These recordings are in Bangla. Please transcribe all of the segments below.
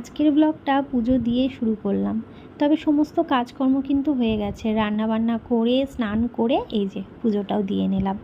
আজকের ব্লগটা পুজো দিয়ে শুরু করলাম। তবে সমস্ত কাজকর্ম কিন্তু হয়ে গেছে। রান্না বান্না করে, স্নান করে এই যে পুজোটাও দিয়ে নিলাম।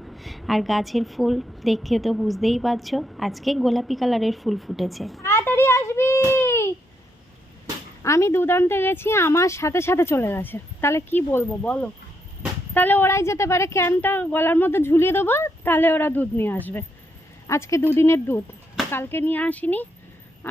আর গাছের ফুল দেখে তো বুঝতেই পারছ, আজকে গোলাপি কালারের ফুল ফুটেছে। তাড়াতাড়ি আসবি! আমি দুধ আনতে গেছি, আমার সাথে সাথে চলে গেছে। তাহলে কি বলব বলো? তাহলে ওরাই যেতে পারে, ক্যানটা গলার মধ্যে ঝুলিয়ে দেবো, তাহলে ওরা দুধ নিয়ে আসবে। আজকে দুদিনের দুধ। কালকে নিয়ে আসিনি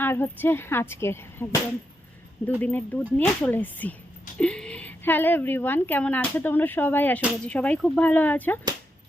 আর হচ্ছে আজকে একদম দুদিনের দুধ নিয়ে চলে এসেছি। হ্যালো এভরিওয়ান কেমন আছো তোমরা সবাই? আশা করছি সবাই খুব ভালো আছো।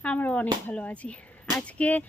আমরাও অনেক ভালো আছি। আজকে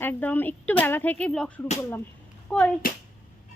একদম একটু বেলা থেকেই ব্লগ শুরু করলাম। কই?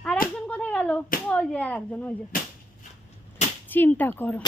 আর একজন কোথায় গেল? ওই যে আর একজন ওই যে। চিন্তা করো।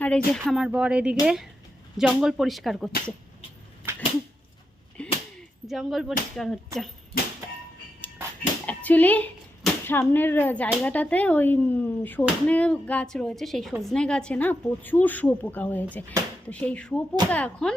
আর এই যে আমার বর এদিকে জঙ্গল পরিষ্কার করছে। জঙ্গল পরিষ্কার হচ্ছে। অ্যাকচুয়ালি সামনের জায়গাটাতে ওই সজনে গাছ রয়েছে। সেই সজনে গাছে না প্রচুর শুয়োপোকা হয়েছে। তো সেই শুয়োপোকা এখন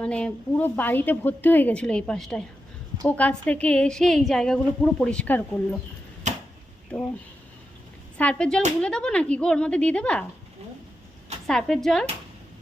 মানে পুরো বাড়িতে ভর্তি হয়ে গেছিল এই পাশটায়। ও কাছ থেকে এসে এই জায়গাগুলো পুরো পরিষ্কার করল। তো সার্পের জল গুলে দেবো নাকি গো? ওর মধ্যে দিয়ে দেবা? সার্পের জল?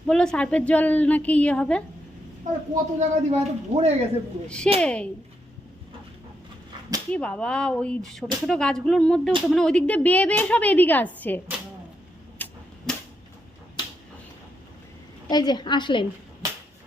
বলল সার্পের জল নাকি ইয়ে হবে। সেই। কি বাবা, ওই ছোট ছোট গাছগুলোর মধ্যেও তো মানে ওই দিক দিয়ে বেয়ে বেয়ে সব এদিকে আসছে। এই যে, আসলেন।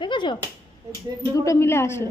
এই দেখলে দুটো মিলে আসলো।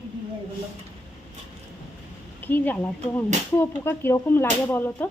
কি কি গেল। কি জ্বালা তো শুয়ো পোকা কীরকম লাগে বলো তো?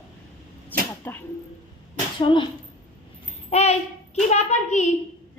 ছাতা। চলো। এই, কি ব্যাপার কি?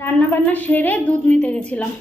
রান্না বান্না সেরে দুধ নিতে গেছিলাম।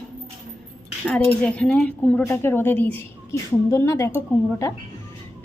আর এই যে এখানে কুমড়োটাকে রোদে দিয়েছি। কি সুন্দর না? দেখো কুমড়োটা।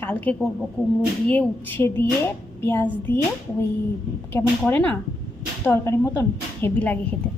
কালকে করব কুমড়ো দিয়ে, উচ্ছে দিয়ে, পেঁয়াজ দিয়ে, ওই কেমন করে না? তরকারির মতন, হেভি লাগে খেতে।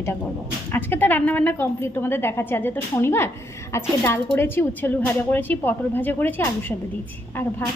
এটা করব। আজকে তো রান্না বান্না কমপ্লিট তোমাদের দেখাচ্ছি। আজকে তো শনিবার। আজকে ডাল করেছি, উচ্ছেলু ভাজা করেছি, পটল ভাজা করেছি, আলুর সাথে দিয়েছি। আর ভাত,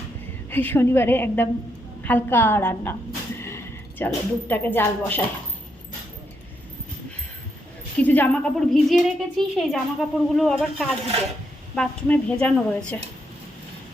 শনিবারে একদম হালকা রান্না। চলো, দুধটাকে জাল বসাই। কিছু জামা কাপড় ভিজিয়ে রেখেছি, সেই জামা কাপড়গুলো আবার কাচবে। বাথরুমে ভেজানো রয়েছে।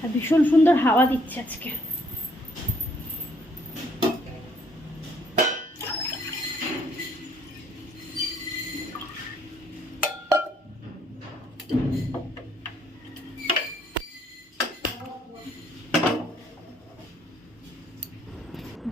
আর ভীষণ সুন্দর হাওয়া দিচ্ছে আজকে।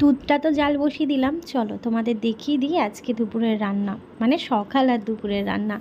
দুধটা তো জাল বসিয়ে দিলাম। চলো তোমাদের দেখিয়ে দিই আজকে দুপুরের রান্না। মানে সকাল আর দুপুরের রান্না।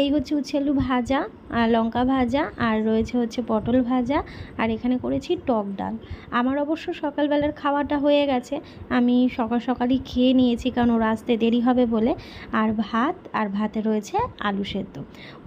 এই হচ্ছে উচ্ছেলু ভাজা আর লঙ্কা ভাজা, আর রয়েছে হচ্ছে পটল ভাজা, আর এখানে করেছি টক ডাল। আমার অবশ্য সকালবেলার খাওয়াটা হয়ে গেছে। আমি সকাল সকালই খেয়ে নিয়েছি কারণ ওর আসতে দেরি হবে বলে। আর ভাত, আর ভাতে রয়েছে আলু সেদ্ধ।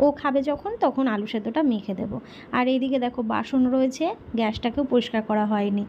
ও খাবে যখন, তখন আলু সেদ্ধটা মেখে দেবো। আর এইদিকে দেখো বাসন রয়েছে, গ্যাসটাকেও পরিষ্কার করা হয়নি।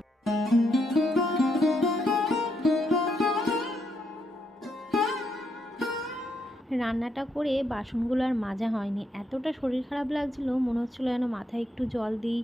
রান্নাটা করে বাসনগুলো আর মাজা হয়নি। এতটা শরীর খারাপ লাগছিল, মনে হচ্ছিল যেন মাথায় একটু জল দিই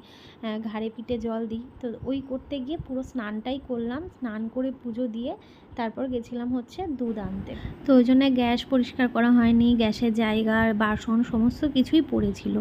ঘাড়ে পিঠে জল দিই। তো ওই করতে গিয়ে পুরো স্নানটাই করলাম। স্নান করে পুজো দিয়ে তারপর গেছিলাম হচ্ছে দুধ আনতে। তো ওই জন্য গ্যাস পরিষ্কার করা হয়নি, গ্যাসের জায়গা, বাসন, সমস্ত কিছুই পড়েছিল।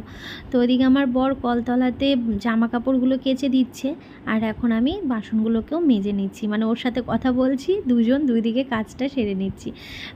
তো ওইদিকে আমার বর কলতলাতে জামা কাপড়গুলো কেচে দিচ্ছে, আর এখন আমি বাসনগুলোকেও মেজে নিচ্ছি। মানে ওর সাথে কথা বলছি, দুজন দুই দিকে কাজটা সেরে নিচ্ছি।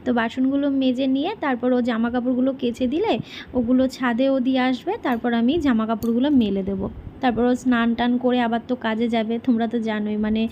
তো বাসনগুলো মেজে নিয়ে তারপর ও জামা কাপড়গুলো কেচে দিলে, ওগুলো ছাদে ও দিয়ে আসবে, তারপর আমি জামা কাপড়গুলো মেলে দেবো। তারপর ও স্নান টান করে আবার তো কাজে যাবে, তোমরা তো জানোই। মানে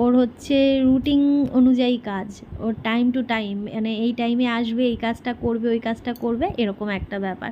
ওর হচ্ছে রুটিন অনুযায়ী কাজ, ওর টাইম টু টাইম মানে এই টাইমে আসবে, এই কাজটা করবে, ওই কাজটা করবে, এরকম একটা ব্যাপার।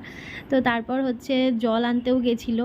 তো তারপর হচ্ছে জল আনতেও গেছিল,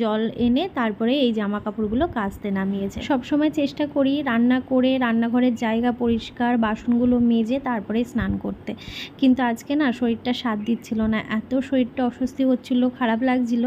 জল এনে তারপরে এই জামা কাপড়গুলো কাচতে নামিয়েছে। সবসময় চেষ্টা করি রান্না করে, রান্নাঘরের জায়গা পরিষ্কার, বাসনগুলো মেজে তারপরে স্নান করতে। কিন্তু আজকে না শরীরটা সাথ দিচ্ছিল না, এত শরীরটা অস্বস্তি হচ্ছিল, খারাপ লাগছিল।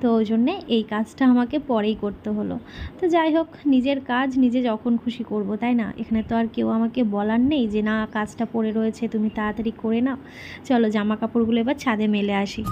তো ওই জন্যে এই কাজটা আমাকে পরেই করতে হলো। তো যাই হোক, নিজের কাজ নিজে যখন খুশি করব, তাই না? এখানে তো আর কেউ আমাকে বলার নেই যে, না, কাজটা পড়ে রয়েছে, তুমি তাড়াতাড়ি করে নাও। চলো, জামা কাপড়গুলো এবার ছাদে মেলে আসি।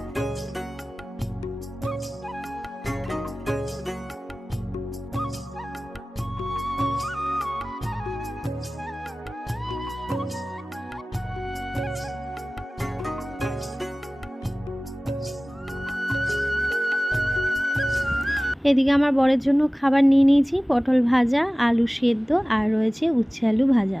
এদিকে আমার বরের জন্য খাবার নিয়ে নিয়েছি, পটল ভাজা, আলু সেদ্ধ আর রয়েছে উচ্ছে আলু ভাজা।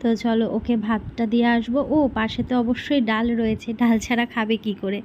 তো চলো ওকে ভাতটা দিয়ে আসব। ও, পাশে তো অবশ্যই ডাল রয়েছে। ডাল ছাড়া খাবে কি করে?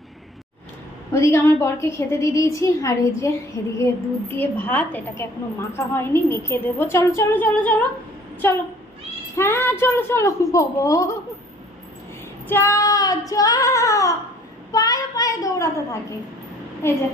ওদিকে আমার বরকে খেতে দিয়ে দিয়েছি। আর এই যে, এদিকে দুধ দিয়ে ভাত, এটাকে এখনও মাখা হয়নি, মেখে দেবো। চলো চলো চলো চলো চলো। হ্যাঁ চলো চলো, বাবো। চা চা পায়ে পায়ে দৌড়াতে থাকে। এই যে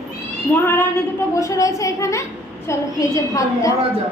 মহারানী দুটো বসে রয়েছে এখানে। চলো এই যে মহারাজা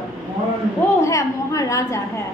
ও হ্যাঁ মহারাজা হ্যাঁ।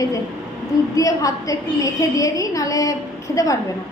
এই যে দুধ দিয়ে ভাতটা একটু মেখে দিয়ে দিই নাহলে খেতে পারবে না।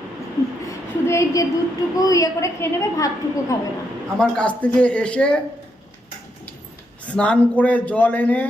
শুধু এই যে দুধটুকু ইয়ে করে খেয়ে নেবে ভাতটুকু খাবে না। আমার কাছ থেকে এসে স্নান করে জল এনে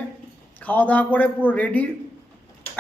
খাওয়া দাওয়া করে পুরো রেডি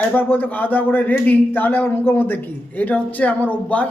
এবার বলতো খাওয়া দাওয়া করে রেডি তাহলে আমার মুখের মধ্যে কি? এটা হচ্ছে আমার অভ্যাস।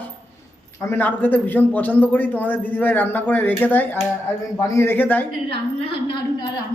আমি নাড়ু খেতে ভীষণ পছন্দ করি তোমাদের দিদিভাই রান্না করে রেখে দেয় আই মিন বানিয়ে রেখে দেয়।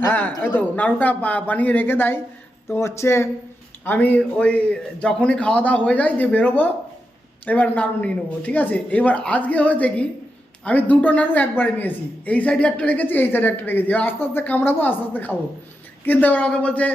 হ্যাঁ ওই তো নাড়ুটা বানিয়ে রেখে দেয়। তো হচ্ছে আমি ওই যখনই খাওয়া দাওয়া হয়ে যায় যে বেরোবো এবার নাড়ু নিয়ে নেব ঠিক আছে? এবার আজকে হয়েছে কি আমি দুটো নাড়ু একবারে নিয়েছি। এই সাইডে একটা রেখেছি এই সাইডে একটা রেখেছি। এবার আস্তে আস্তে কামড়াবো আস্তে আস্তে খাব। কিন্তু এবার আমাকে বলছে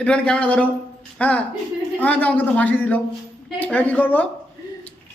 একটুখানি ক্যামেরা ধরো। হ্যাঁ হ্যাঁ আমাকে তো ফাঁসি দিল। এবার কী করব?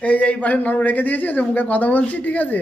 এই এই পাশে নাড়ু রেখে দিয়েছি যে মুখে কথা বলছি ঠিক আছে?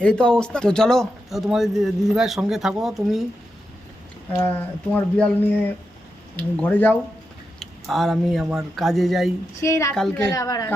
এই তো অবস্থা। তো চলো তো তোমাদের দিদিভাইয়ের সঙ্গে থাকো তুমি তোমার বিড়াল নিয়ে ঘরে যাও আর আমি আমার কাজে যাই। সেই কালকে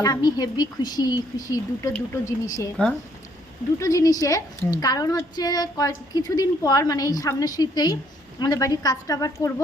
আমি হেভি খুশি খুশি দুটো দুটো জিনিসে। হ্যাঁ? দুটো জিনিসে কারণ হচ্ছে কয়েক- কিছুদিন পর মানে এই সামনের শীতেই আমাদের বাড়ির কাজটা আবার করব।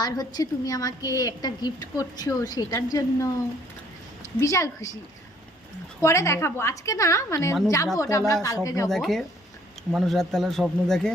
আর হচ্ছে তুমি আমাকে একটা গিফট করছ সেটার জন্য। বিশাল খুশি। পরে দেখাবো। আজকে না মানে যাব ওটা আমরা কালকে স্বপ্ন যাব। দেখে মানুষ রাতবেলা স্বপ্ন দেখে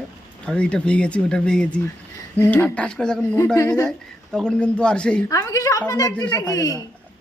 আর এইটা পেয়ে গেছি ওটা পেয়ে গেছি। আর টাচ করে যখন মনটা হয়ে যায় তখন কিন্তু আর সেই আমি কি স্বপ্ন দেখছি নাকি?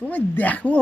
তুমি দেখো।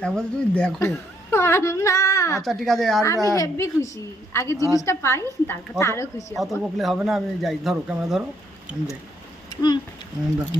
তারপরে তুমি দেখো। না। আচ্ছা ঠিক আছে আর আমি হেভি খুশি। আগে জিনিসটা পাই তারপর আরও খুশি অত বকলে হবে না আমি যাই। ধরো ক্যামেরা ধরো আমি যাই।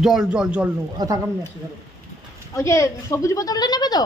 জল জল জল নেব। আর থাক আমি আসছি ধরো। ওই যে সবুজ বোতলটা নেবে তো?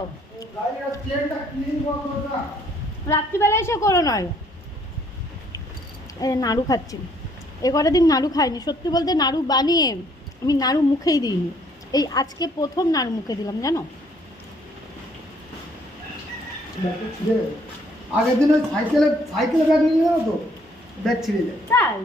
রাত্রিবেলা এসে করো নয়। এ নাড়ু খাচ্ছি। এ কটা দিন নাড়ু খাইনি। সত্যি বলতে নাড়ু বানিয়ে আমি নাড়ু মুখেই দিইনি। এই আজকে প্রথম নাড়ু মুখে দিলাম জানো? যাবে। আগের দিন ওই সাইকেলে সাইকেলে ব্যাগ নিয়ে যাও তো? ব্যাগ ছিঁড়ে যায়। তাই?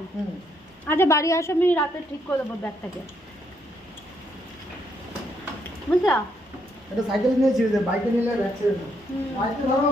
আচ্ছা বাড়ি আসো আমি রাতে ঠিক করে দেবো ব্যাগটাকে। বুঝলা? এটা সাইকেলে যায় বাইকে নিলে ধরো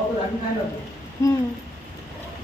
অত রাখি না হুম।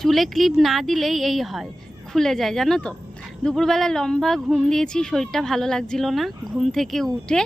চুলে ক্লিপ না দিলেই এই হয় খুলে যায় জানো তো? দুপুরবেলা লম্বা ঘুম দিয়েছি শরীরটা ভালো লাগছিল না। ঘুম থেকে উঠে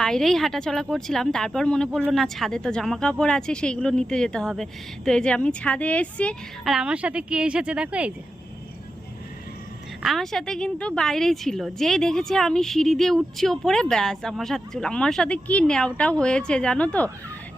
বাইরেই হাঁটাচলা করছিলাম তারপর মনে পড়ল না ছাদে তো জামা কাপড় আছে সেইগুলো নিতে যেতে হবে। তো এই যে আমি ছাদে এসেছি আর আমার সাথে কে এসেছে দেখো এই যে। আমার সাথে কিন্তু বাইরেই ছিল। যেই দেখেছে আমি সিঁড়ি দিয়ে উঠছি ওপরে, ব্যাস আমার সাথে চুল, আমার সাথে কি নেওয়াটা হয়েছে জানো তো?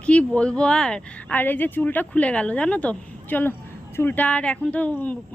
কি বলব আর? আর এই যে চুলটা খুলে গেল জানো তো? চলো, চুলটা আর এখন তো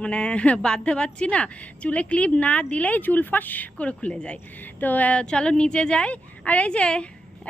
মানে বাঁধতে পারছি না। চুলে ক্লিপ না দিলেই চুল ফাঁস করে খুলে যায়। তো চলো নিচে যাই। আর এই যে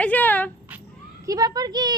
এই যে, কি ব্যাপার কি?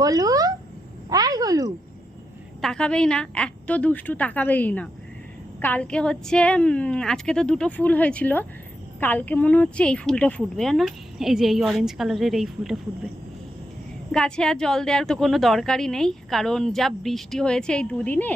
গলু? এই গলু, তাকাবেই না, এত দুষ্টু তাকাবেই না। কালকে হচ্ছে আজকে তো দুটো ফুল হয়েছিল। কালকে মনে হচ্ছে এই ফুলটা ফুটবে না এই যে এই অরেঞ্জ কালারের এই ফুলটা ফুটবে। গাছে আর জল দেওয়ার তো কোনো দরকারই নেই, কারণ যা বৃষ্টি হয়েছে এই দুদিনে,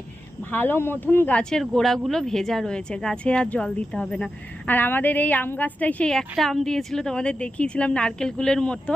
ভালো মতন গাছের গোড়াগুলো ভেজা রয়েছে। গাছে আর জল দিতে হবে না। আর আমাদের এই আম গাছটাই সেই একটা আম দিয়েছিল, তোমাদের দেখিয়েছিলাম নারকেলগুলোর মতো।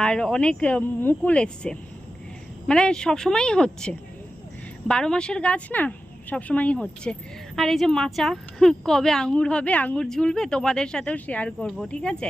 আর অনেক মুকুল এসছে। মানে সবসময়ই হচ্ছে। বারো মাসের গাছ না? সবসময়ই হচ্ছে। আর এই যে মাচা, কবে আঙুর হবে, আঙুর ঝুলবে তোমাদের সাথেও শেয়ার করব, ঠিক আছে?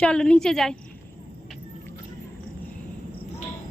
চলো নিচে যাই।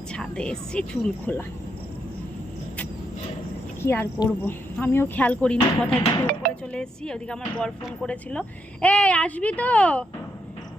ছাদে এসছি, চুল খোলা। কি আর করব? আমিও খেয়াল করিনি কথার দিকে উপরে চলে এসেছি, ওদিকে আমার বর ফোন করেছিল। এই, আসবি তো?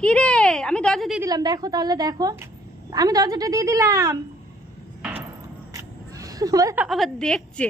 কি রে? আমি দরজা দিয়ে দিলাম, দেখো তাহলে দেখো। আমি দরজাটা দিয়ে দিলাম। আবার দেখছে।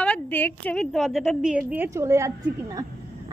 আবার দেখছে আমি দরজাটা দিয়ে দিয়ে চলে যাচ্ছি কিনা।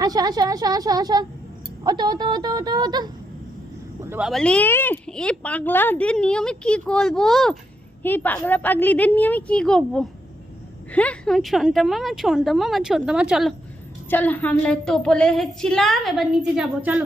আসো আসো আসো আসো আসো। ওতো ওতো ওতো ওতো ওতো বাবালে এই পাগলাদের নিয়ে আমি কি করব? এই পাগলা পাগলিদের নিয়ে আমি কি করব? হ্যাঁ আমার ছন্তা মামা ছন্তা মামা ছন্তা মামা চলো চলো, আমরা একটু ওপরে এসেছিলাম, এবার নিচে যাব, চলো।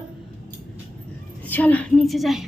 চলো, নিচে যাই।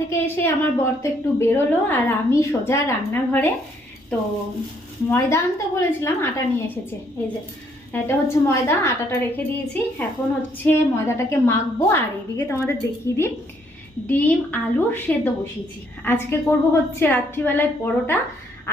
থেকে এসে আমার বর তো একটু বেরোলো আর আমি সোজা রান্নাঘরে। তো ময়দা আনতে বলেছিলাম, আটা নিয়ে এসেছে। এই যে, এটা হচ্ছে ময়দা, আটাটা রেখে দিয়েছি। এখন হচ্ছে ময়দাটাকে মাখবো আর এদিকে তোমাদের দেখিয়ে দিই। ডিম, আলু সেদ্ধ বসিয়েছি। আজকে করব হচ্ছে রাত্রিবেলায় পরোটা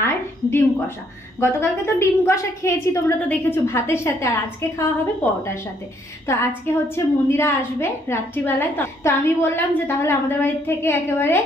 আর ডিম কষা। গতকালকে তো ডিম কষা খেয়েছি, তোমরা তো দেখেছ ভাতের সাথে, আর আজকে খাওয়া হবে পরোটার সাথে। তো আজকে হচ্ছে মন্দিরা আসবে রাত্রিবেলায়, তো আমি বললাম যে তাহলে আমাদের বাড়ির থেকে একেবারে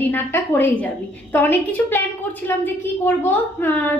ডিনারটা করেই যাবি। তো অনেক কিছু প্ল্যান করছিলাম যে কি করব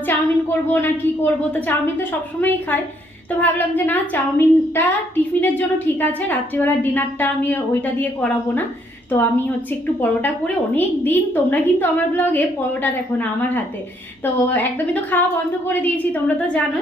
চাউমিন করব না কি করব, তো চাউমিন তো সবসময়ই খাই। তো ভাবলাম যে না, চাউমিনটা টিফিনের জন্য ঠিক আছে রাত্রিবেলা ডিনারটা আমি ওইটা দিয়ে করাবো না। তো আমি হচ্ছে একটু পরোটা করে অনেক দিন তোমরা কিন্তু আমার ব্লগে পরোটা দেখো না আমার হাতে। তো একদমই তো খাওয়া বন্ধ করে দিয়েছি, তোমরা তো জানো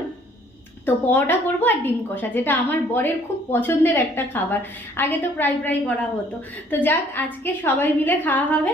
তো পরোটা করব আর ডিম কষা, যেটা আমার বরের খুব পছন্দের একটা খাবার। আগে তো প্রায় প্রায় করা হতো। তো যাক, আজকে সবাই মিলে খাওয়া হবে।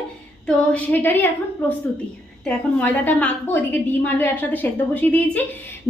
তো সেটারই এখন প্রস্তুতি। তো এখন ময়দাটা মাখবো ওইদিকে ডিম, আলু একসাথে সেদ্ধ বসিয়ে দিয়েছি।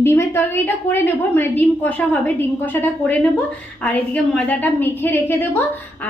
ডিমের তরকারিটা করে নেব মানে ডিম কষা হবে, ডিম কষাটা করে নেব। আর এদিকে ময়দাটা মেখে রেখে দেব,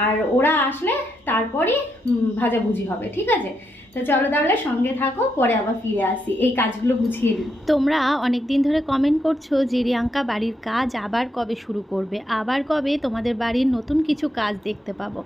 আর ওরা আসলে তারপরই ভাজাভুজি হবে, ঠিক আছে? তো চলো তাহলে সঙ্গে থাকো, পরে আবার ফিরে আসি, এই কাজগুলো গুছিয়ে নিই। তোমরা অনেক দিন ধরে কমেন্ট করছ যে রিয়াঙ্কা বাড়ির কাজ আবার কবে শুরু করবে? আবার কবে তোমাদের বাড়ির নতুন কিছু কাজ দেখতে পাবো?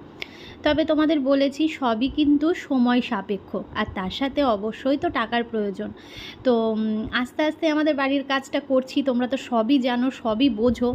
তবে তোমাদের বলেছি সবই কিন্তু সময় সাপেক্ষ, আর তার সাথে অবশ্যই তো টাকার প্রয়োজন। তো আস্তে আস্তে আমাদের বাড়ির কাজটা করছি, তোমরা তো সবই জানো, সবই বোঝো।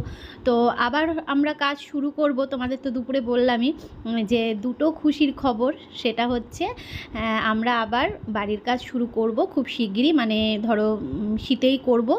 তো আবার আমরা কাজ শুরু করব, তোমাদের তো দুপুরে বললামই যে দুটো খুশির খবর, সেটা হচ্ছে আমরা আবার বাড়ির কাজ শুরু করব খুব শিগগিরই মানে ধরো শীতেই করব।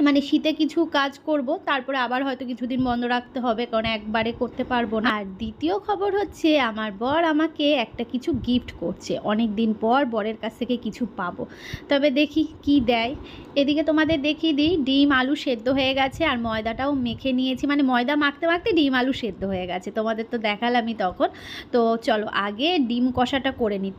মানে শীতে কিছু কাজ করব, তারপরে আবার হয়তো কিছুদিন বন্ধ রাখতে হবে, কারণ একবারে করতে পারব না। আর দ্বিতীয় খবর হচ্ছে, আমার বর আমাকে একটা কিছু গিফট করছে। অনেক দিন পর বরের কাছ থেকে কিছু পাবো। তবে দেখি কি দেয়। এদিকে তোমাদের দেখিয়ে দিই, ডিম, আলু সেদ্ধ হয়ে গেছে, আর ময়দাটাও মেখে নিয়েছি। মানে ময়দা মাখতে মাখতে ডিম, আলু সেদ্ধ হয়ে গেছে। তোমাদের তো দেখালামই তখন। তো চলো, আগে ডিম কষাটা করে নিই,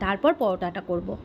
তারপর পরোটাটা করব।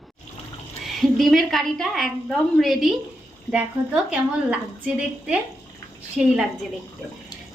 ডিমের কারিটা একদম রেডি দেখো তো কেমন লাগছে দেখতে? সেই লাগছে দেখতে।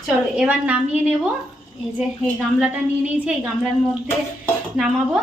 চলো, এবার নামিয়ে নেব। এই যে, এই গামলাটা নিয়ে নিয়েছি, এই গামলার মধ্যে নামাবো।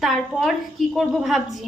তারপর কি করব ভাবছি?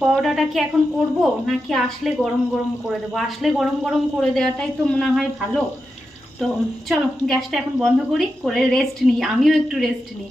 পরোটাটা কি এখন করব, নাকি আসলে গরম গরম করে দেবো? আসলে গরম গরম করে দেওয়াটাই তো মনে হয় ভালো। তো চলো, গ্যাসটা এখন বন্ধ করি, করে রেস্ট নিই। আমিও একটু রেস্ট নিই।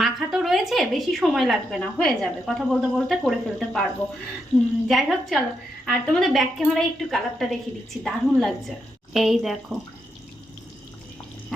মাখা তো রয়েছে, বেশি সময় লাগবে না, হয়ে যাবে। কথা বলতে বলতে করে ফেলতে পারব। যাই হোক, চলো। আর তোমাদের ব্যাক ক্যামেরায় একটু কালারটা দেখিয়ে দিচ্ছি, দারুণ লাগছে। এই দেখো।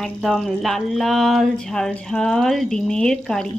একদম লাল লাল, ঝাল ঝাল ডিমের কারি।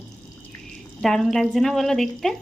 দারুণ লাগছে না বলো দেখতে?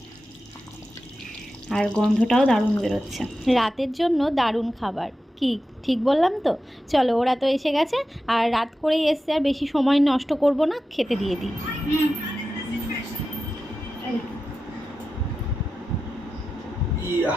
আর গন্ধটাও দারুণ বেরোচ্ছে। রাতের জন্য দারুণ খাবার। কি? ঠিক বললাম তো? চলো ওরা তো এসে গেছে আর রাত করেই এসছে আর বেশি সময় নষ্ট করব না খেতে দিয়ে দিই। ইয়া।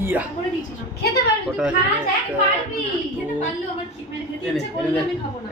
ইয়া। খেতে পারবি তুই কটা খা আছে? দেখ একটা, পারবি। খেতে পারলেও আমার মানে খেতে ইচ্ছে এনে আমি খাব না।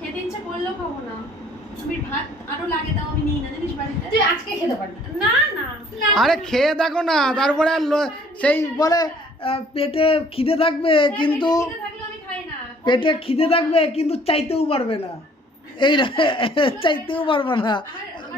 খেতে ইচ্ছে করলেও খাব না। আমি ভাত আরও লাগে দাও আমি নিই না জানিস বাড়িতে? তুই আজকে খেতে পারবি না। না না। না আরে খেয়ে দেখো না তারপরে আর সেই বলে পেটে খিদে থাকবে কিন্তু খেতে থাকলেও আমি খাই না। পেটে খিদে থাকবে কিন্তু চাইতেও পারবে না। এই চাইতেও পারবে না।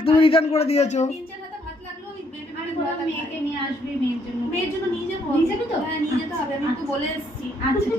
তুমি রিটার্ন করে দিয়েছ। আমি? হ্যাঁ আচ্ছা।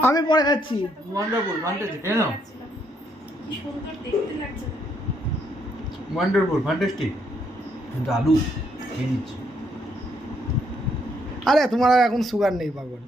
হ্যাঁ? পরে খাচ্ছি। ওয়ান্ডারফুল ওয়ান্ডারফুল কেন কি সুন্দর দেখতে লাগছে। ওয়ান্ডারফুল ফ্যান্টাস্টিক কিন্তু আলু আরে তোমার আর এখন সুগার নেই পাগল।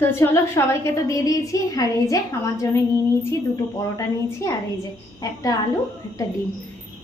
তো চলো সবাইকে তো দিয়ে দিয়েছি। আর এই যে আমার জন্য নিয়ে নিয়েছি দুটো পরোটা নিয়েছি আর এই যে একটা আলু একটা ডিম।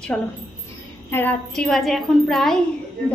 চলো রাত্রি বাজে এখন প্রায়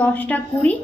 দশটা কুড়ি।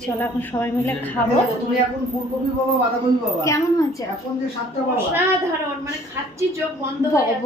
চলো এখন সবাই মিলে খাব। তুমি এখন ফুলকপি বাবা বাঁধাকপি বাবা কেমন হয়েছে? এখন যে সাতটা বাবা অসাধারণ মানে খাচ্ছি চোখ বন্ধ হয়ে। যাচ্ছে।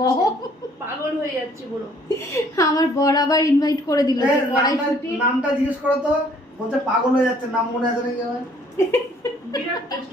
পাগল হয়ে যাচ্ছে পুরো। আমার বর আবার ইনভাইট করে দিল নামটা- কড়াইশুটি নামটা জিজ্ঞেস করো তো। বলছে পাগল হয়ে যাচ্ছে নাম মনে আছে নাকি আমার? বিরাট টেস্ট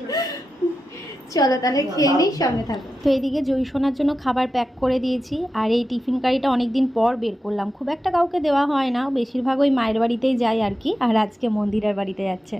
চলো তাহলে খেয়ে নিই সঙ্গে থাকো। তো এইদিকে জয়ী সোনার জন্য খাবার প্যাক করে দিয়েছি আর এই টিফিন কারিটা অনেক দিন পর বের করলাম। খুব একটা কাউকে দেওয়া হয় না বেশিরভাগ ওই মায়ের বাড়িতেই যায় আর কি আর আজকে মন্দিরের বাড়িতে যাচ্ছে।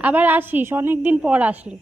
আবার আসিস অনেক দিন পর আসলি।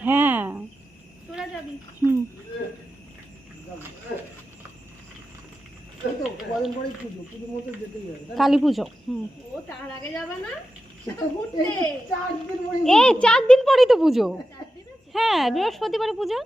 হ্যাঁ। হুম? কালী পুজো হুম। ও তার আগে যাবে না? এই চার দিন পরেই তো পুজো। হ্যাঁ বৃহস্পতিবারে পুজো।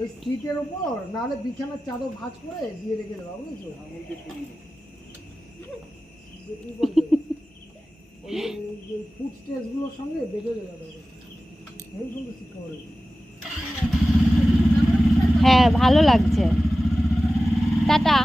ওই সিটের উপর নাহলে বিছানার চাদর ভাঁজ করে দিয়ে রেখে দেওয়া বুঝেছ? ফুড স্টেজগুলোর সঙ্গে বেঁধে দেওয়া দরকার এই সুন্দর শিক্ষা হ্যাঁ ভালো লাগছে। টাটা।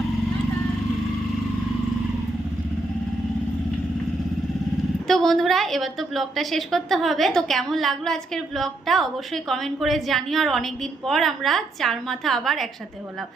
বন্ধুরা এবার তো ব্লগটা শেষ করতে হবে। তো কেমন লাগল আজকের ব্লগটা অবশ্যই কমেন্ট করে জানিও। আর অনেক দিন পর আমরা চার মাথা আবার একসাথে হলাম।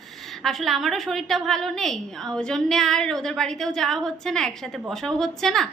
আসলে আমারও শরীরটা ভালো নেই। ওই জন্যে আর ওদের বাড়িতেও যাওয়া হচ্ছে না একসাথে বসাও হচ্ছে না।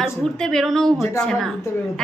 আর ঘুরতে বেরোনোও হচ্ছে না।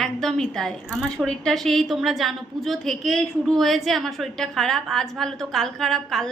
একদমই তাই। আমার শরীরটা সেই তোমরা জানো পুজো থেকে শুরু হয়েছে। আমার শরীরটা খারাপ আজ ভালো তো কাল খারাপ কাল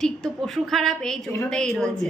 ঠিক তো পশু খারাপ এই চলতেই রয়েছে।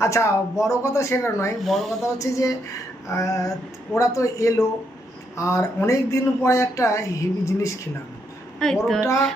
আচ্ছা বড় কথা সেটা নয় বড় কথা হচ্ছে যে ওরা তো এলো আর অনেক দিন পরে একটা হেভি জিনিস খেলাম।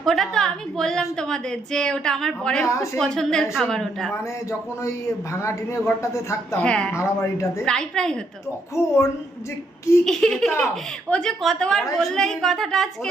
ওটা তো আমি বললাম তোমাদের যে ওটা আমার বরের খুব পছন্দের খাবার ওটা। মানে যখন ওই ভাঙা টিনের ঘরটাতে থাকতাম হ্যাঁ। ভাড়া বাড়িটাতে প্রায় প্রায় হতো। তখন যে কি খেতাম। ও যে কতবার বলল এই কথাটা আজকে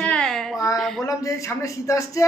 হ্যাঁ। বললাম যে সামনে শীত আসছে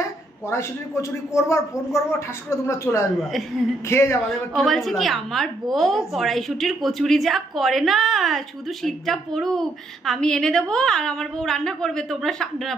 কড়াইশুটির কচুরি করব আর ফোন করব ঠাস করে তোমরা চলে আসবে। খেয়ে যাবা ও বলছে কি আমার বউ কড়াইশুটির কচুরি যা করে না শুধু শীতটা পড়ুক আমি এনে দেবো আর আমার বউ রান্না করবে তোমরা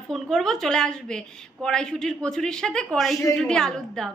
ফোন করব চলে আসবে। কড়াইশুটির কচুরির সাথে কড়াইশুটি আলুর দাম।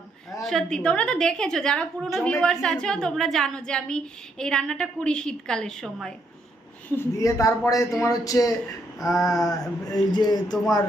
সত্যি তোমরা তো দেখেছ যারা পুরনো ভিউয়ার্স আছো তোমরা জানো যে আমি এই রান্নাটা করি শীতকালের সময়। দিয়ে তারপরে তোমার হচ্ছে এই যে তোমার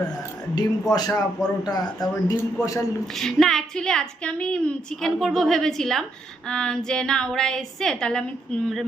ডিম কষা পরোটা তারপরে ডিম কষা লুচি। না অ্যাকচুয়ালি আজকে আমি চিকেন করব ভেবেছিলাম যে না ওরা এসছে তাহলে আমি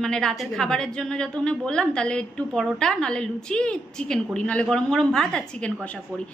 মানে রাতের খাবারের জন্য যতক্ষণ বললাম তাহলে একটু পরোটা নালে লুচি চিকেন করি নালে গরম গরম ভাত আর চিকেন কষা করি।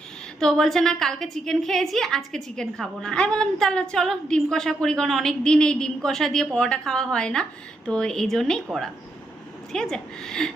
তো বলছে না কালকে চিকেন খেয়েছি আজকে চিকেন খাব না। আমি বললাম তাহলে চলো ডিম কষা করি কারণ অনেক দিন এই ডিম কষা দিয়ে পরোটা খাওয়া হয় না। তো এই জন্যেই করা। ঠিক আছে?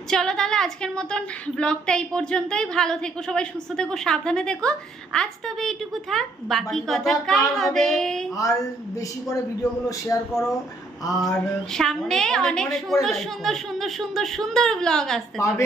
চলো তাহলে আজকের মতন ব্লগটা এই পর্যন্তই। ভালো থেকো সবাই সুস্থ থেকো সাবধানে থেকো। আজ তবে এইটুকু থাক বাকি কথা কাল হবে। আর বেশি করে ভিডিওগুলো শেয়ার করো। আর সামনে অনেক- সুন্দর সুন্দর সুন্দর সুন্দর সুন্দর ব্লগ আসতে পাবে।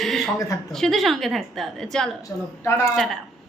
শুধু সঙ্গে থাকতে হবে। শুধু সঙ্গে থাকতে হবে। চলো। চলো টাটা। টাটা।